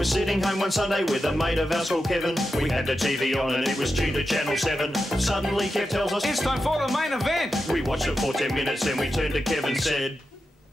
were sitting home one Sunday with a mate of ours called Kevin. We had the TV on and it was tuned to Channel 7. Suddenly Kev tells us, It's time for the main event. we watched it for 10 minutes and we turned to Kevin and said,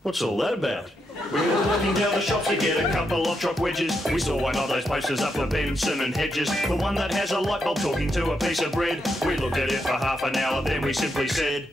What's all that about? We were walking down the shops to get a couple of chop wedges. We saw one of those posters up for Benson and Hedges. The one that has a light bulb talking to a piece of bread. We looked at it for half an hour, then we simply said,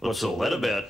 What's all that about?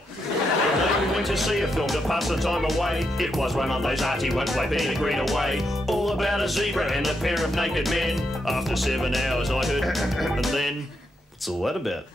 Went to see a film to pass the time away. It was one of those arty ones by Greenaway. All about a zebra and a pair of naked men. After seven hours, I heard, and then, what's all that about?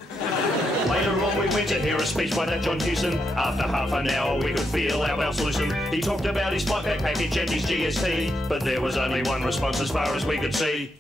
Later on, we went to hear a speech by that John Hewson. After half an hour, we could feel our belts loosen. He talked about his Fightback package and his GST, but there was only one response as far as we could see.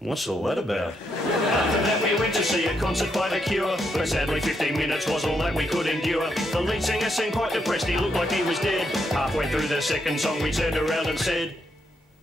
What's all that about? After that, we went to see a concert by The Cure, but sadly, 15 minutes was all that we could endure. The lead singer seemed quite depressed, he looked like he was dead. Halfway through the second song, we turned around and said,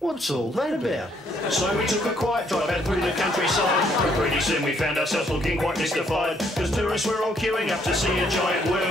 What's all that about? So we took a quiet drive out through the countryside. But pretty soon we found ourselves looking quite mystified. Because tourists were all queuing up to see a giant worm.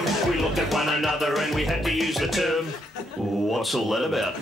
Looked at one another and we had to use the term. What's all that about?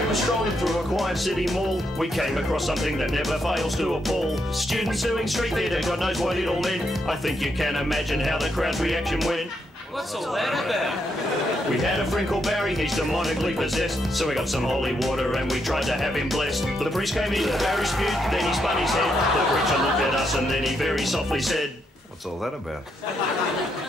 we were strolling through a quiet city mall. We came across something that never fails to appall. Students doing street theatre, God knows what it all meant. I think you can imagine how the crowd's reaction went. What's all that about? We had a friend called Barry, he's demonically possessed. So we got some holy water and we tried to have him blessed. The priest came in, Barry spewed, then he spun his head. The preacher looked at us and then he very softly said, What's all that about?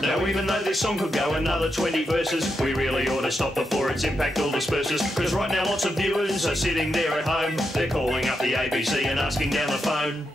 Now even though this song could go another 20 verses, we really ought to stop before its impact all disperses. Cause right now lots of viewers are sitting there at home. They're calling up the ABC and asking down the phone.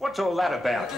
What's all that about?